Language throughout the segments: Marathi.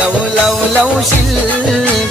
लव लव लवशील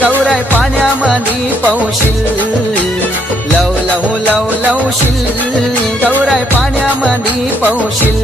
गौराय पाण्यामध्ये पौशील. लव लव लव लवशील गौराय पाण्यामध्ये पौशील.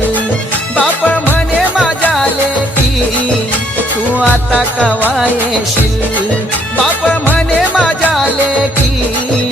बाप म्हणे माझ्या लेकी तू आता कवा येशील? बाप म्हणे माझ्या लेकी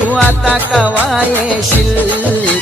तू आता कवा येशील?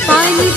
पाणी